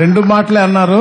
రెండు మాటలే అన్నారు.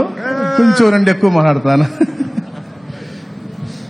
కొంచెం రెండు ఎక్కువ మాట్లాడతాను.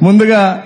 ముందుగా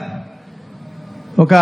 ఒక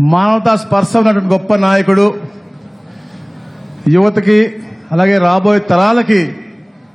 మానవతా స్పర్శ ఉన్నటువంటి గొప్ప నాయకుడు యువతకి అలాగే రాబోయే తరాలకి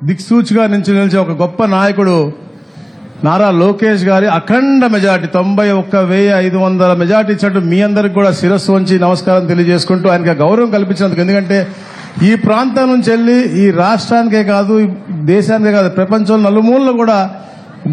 దిక్సూచిగా నుంచి నిలిచే ఒక గొప్ప నాయకుడు నారా లోకేష్ గారి అఖండ మెజార్టీ తొంభై ఒక్క వెయ్యి ఐదు వందల మెజార్టీ ఇచ్చినట్టు మీ అందరికి కూడా శిరస్సు వంచి నమస్కారం తెలియజేసుకుంటూ ఆయనకి గౌరవం కల్పించినందుకు. ఎందుకంటే ఈ ప్రాంతం నుంచి వెళ్ళి ఈ రాష్ట్రానికే కాదు దేశానికే కాదు ప్రపంచంలో నలుమూలలో కూడా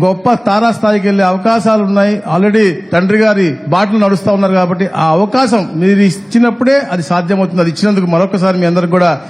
గొప్ప తారాస్థాయికి వెళ్ళే అవకాశాలు ఉన్నాయి. ఆల్రెడీ తండ్రి గారి బాటలు నడుస్తూ ఉన్నారు కాబట్టి ఆ అవకాశం మీరు ఇచ్చినప్పుడే అది సాధ్యమవుతుంది. అది ఇచ్చినందుకు మరొకసారి మీ అందరికి కూడా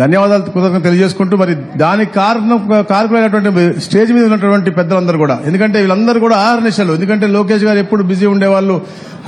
ధన్యవాదాలు కృతజ్ఞత తెలియజేసుకుంటూ మరి దానికి కారణం కారకులైనటువంటి స్టేజ్ మీద ఉన్నటువంటి పెద్దలందరూ కూడా. ఎందుకంటే వీళ్ళందరూ కూడా ఆహర్నిశలు ఎందుకంటే లోకేష్ గారు ఎప్పుడు బిజీ ఉండేవాళ్ళు.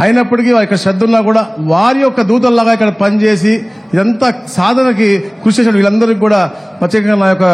అయినప్పటికీ వారి యొక్క శ్రద్ధ ఉన్నా కూడా వారి యొక్క దూతల్లాగా ఇక్కడ పనిచేసి ఇదంతా సాధనకి కృషి చేసిన వీళ్ళందరికీ కూడా ప్రత్యేకంగా నా యొక్క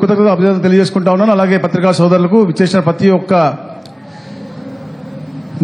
కృతజ్ఞత అభినందనలు తెలియజేసుకుంటా ఉన్నాను. అలాగే పత్రికా సోదరులకు విచ్చేసిన ప్రతి ఒక్క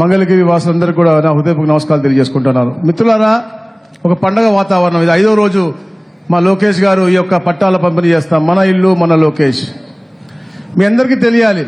మంగళగిరి వాసులందరికీ కూడా నా హృదయపూర్వక నమస్కారాలు తెలియజేసుకుంటున్నాను. మిత్రులారా ఒక పండగ వాతావరణం ఇది. ఐదో రోజు మా లోకేష్ గారు ఈ యొక్క పట్టాల పంపిణీ చేస్తాం. మన ఇల్లు మన లోకేష్. మీ అందరికీ తెలియాలి.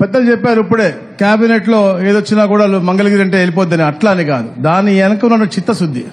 పెద్దలు చెప్పారు ఇప్పుడే క్యాబినెట్లో లో ఏదొచ్చినా కూడా మంగళగిరి అంటే వెళ్ళిపోద్దని. అట్లా అని కాదు. దాని వెనక ఉన్న చిత్తశుద్ధి.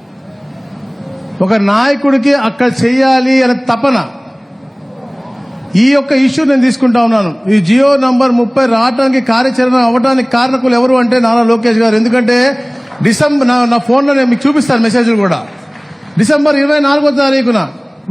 ఒక నాయకుడికి అక్కడ చెయ్యాలి అనే తపన. ఈ యొక్క ఇష్యూ నేను తీసుకుంటా ఉన్నాను. ఈ జియో నంబర్ ముప్పై రావడానికి కార్యాచరణ అవ్వడానికి కారణకులు ఎవరు అంటే నారా లోకేష్ గారు. ఎందుకంటే డిసెంబర్ నా- నా ఫోన్లో నేను మీకు చూపిస్తాను మెసేజ్లు కూడా. డిసెంబర్ ఇరవై నాలుగో తారీఖున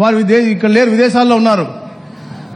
వారు ఇక్కడ లేరు విదేశాల్లో ఉన్నారు.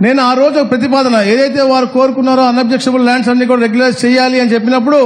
నేను ఆ రోజు ప్రతిపాదన ఏదైతే వారు కోరుకున్నారో అన్అబ్జెక్షబుల్ ల్యాండ్స్ అన్ని కూడా రెగ్యులైజ్ చేయాలి అని చెప్పినప్పుడు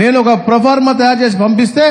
నేను ఒక ప్రొఫార్మా తయారు చేసి పంపిస్తే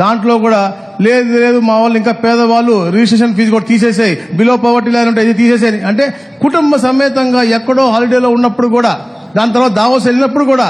దాంట్లో కూడా లేదు లేదు మా వాళ్ళు ఇంకా పేదవాళ్ళు రిజిస్ట్రేషన్ ఫీజు కూడా తీసేసాయి బిలో పవర్టీ లైన్ ఉంటే ఇది తీసేసాయి అంటే కుటుంబ సమేతంగా ఎక్కడో హాలిడేలో ఉన్నప్పుడు కూడా దాని తర్వాత దావోస్ వెళ్ళినప్పుడు కూడా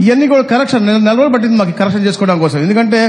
ఇవన్నీ కూడా కరెక్షన్ నెల నెల రోజులు పట్టింది మాకు కరెక్షన్ చేసుకోవడం కోసం. ఎందుకంటే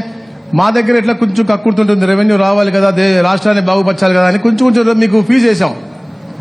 మా దగ్గర ఇట్లా కొంచెం కక్కుడుతుంటుంది రెవెన్యూ రావాలి కదా రాష్ట్రాన్ని బాగుపరచాలి కదా అని కొంచెం కొంచెం మీకు ఫీజు వేసాం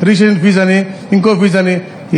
రిజిస్ట్రేషన్ ఫీజు అని ఇంకో ఫీజు అని.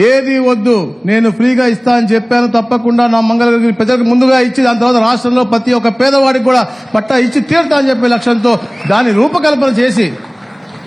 ఏది వద్దు నేను ఫ్రీగా ఇస్తా అని చెప్పాను తప్పకుండా నా మంగళగిరి ప్రజలకు ముందుగా ఇచ్చి దాని తర్వాత రాష్ట్రంలో ప్రతి ఒక్క పేదవాడికి కూడా పట్టా ఇచ్చి తీరుతా అని చెప్పే లక్ష్యంతో దాని రూపకల్పన చేసి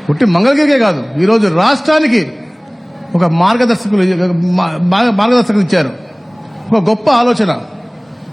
పుట్టి మంగళగిరికే కాదు ఈరోజు రాష్ట్రానికి ఒక మార్గదర్శకులు మార్గదర్శకులు ఇచ్చారు. ఒక గొప్ప ఆలోచన.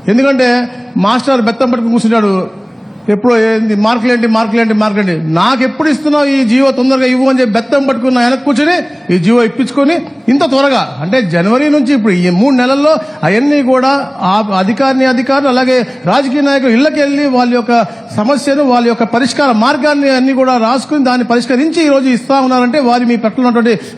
ఎందుకంటే మాస్టర్ బెత్తం పట్టుకుని కూర్చున్నాడు ఎప్పుడో ఏంది మార్కులు ఏంటి మార్కులు ఏంటి మార్కులు ఏంటి నాకు ఎప్పుడు ఇస్తున్నావు ఈ జీవో తొందరగా ఇవ్వు అని చెప్పి బెత్తం పట్టుకున్న ఆయన కూర్చుని ఈ జీవో ఇప్పించుకొని ఇంత త్వరగా. అంటే జనవరి నుంచి ఇప్పుడు ఈ మూడు నెలల్లో అవన్నీ కూడా ఆ అధికారిని అధికారులు అలాగే రాజకీయ నాయకులు ఇళ్ళకి వెళ్ళి వాళ్ళ యొక్క సమస్యను వాళ్ళ యొక్క పరిష్కార మార్గాన్ని అన్ని కూడా రాసుకుని దాన్ని పరిష్కరించి ఈ రోజు ఇస్తా ఉన్నారంటే వారి మీ పట్ల ఉన్నటువంటి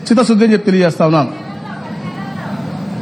చిత్తశుద్ధి అని చెప్పి తెలియజేస్తా ఉన్నాను.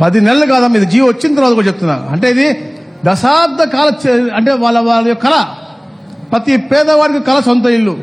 పది నెలలు కాదమ్మా ఇది జీవో వచ్చిన తర్వాత కూడా చెప్తున్నాను అంటే ఇది దశాబ్ద కాల చే- అంటే వాళ్ళ వాళ్ళ యొక్క కళ. ప్రతి పేదవాడికి కళ సొంత ఇల్లు.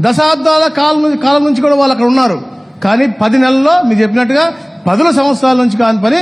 దశాబ్దాల కాలం నుంచి కాలం నుంచి కూడా వాళ్ళు అక్కడ ఉన్నారు. కానీ పది నెలల్లో మీరు చెప్పినట్టుగా పదుల సంవత్సరాల నుంచి కాని పని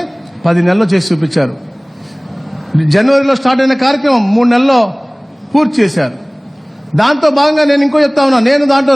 పది నెలల్లో చేసి చూపించారు. జనవరిలో స్టార్ట్ అయిన కార్యక్రమం మూడు నెలల్లో పూర్తి చేశారు. దాంతో భాగంగా నేను ఇంకో చెప్తా ఉన్నా. నేను దాంట్లో